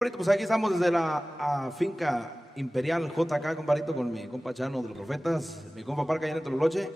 Pues aquí estamos desde la finca Imperial JK, comparito, con mi compa Chano de los Profetas, mi compa Parca allá en Troloche.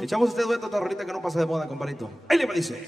Echamos este dueto, otra rolita que no pasa de moda, comparito. Ahí le va, dice.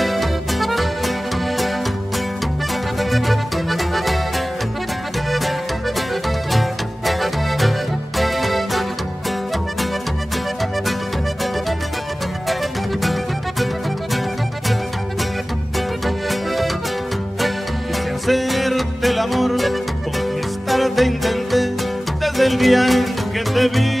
Amor, conquistarte intenté desde el día en que te vi.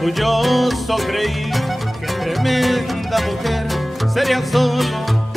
Orgulloso creí que tremenda mujer sería solo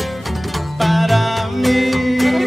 para mí.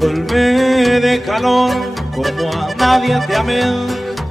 Colmé de calor, como a nadie te amé,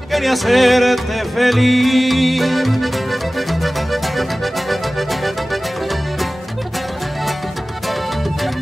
quería hacerte feliz.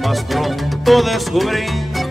Más pronto descubrí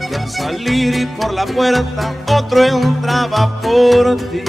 que al salir y por la puerta otro entraba por ti.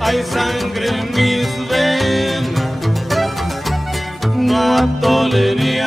Hay sangre en mis venas, no atole ni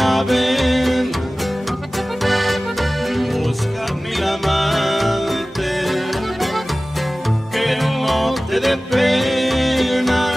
te dé pena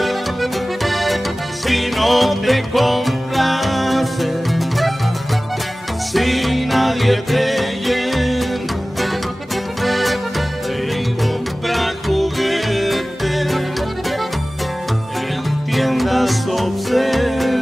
si no te complace, si nadie te llena y compra juguetes en tiendas obscenas.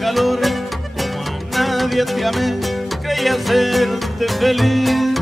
Calor como a nadie te amé, creí hacerte feliz.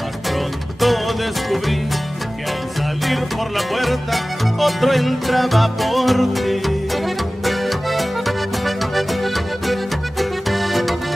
Más pronto descubrí que al salir por la puerta otro entraba por ti.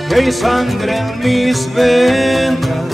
Que hay sangre en mis venas,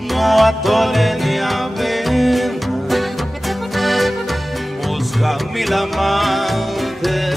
no atole ni avena. Mil amantes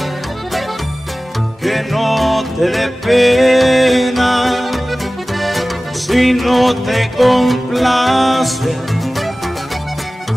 que no te dé pena si no te complace,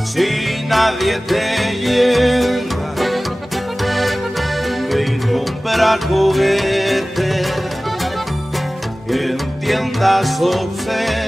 si nadie te llena. Ve y compra juguetes en tiendas obscenas.